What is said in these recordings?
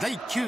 第1球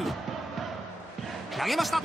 投げました。打っ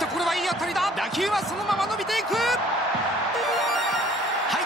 たこれはいい当たりだ。打球はそのまま伸びていく。入っ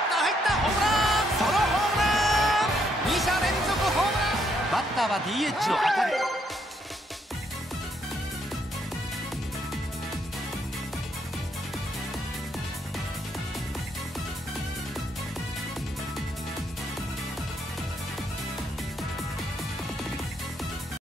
た入った。ホームラン。ソロホームラン。2者連続ホームラン。バッターは DH の当たり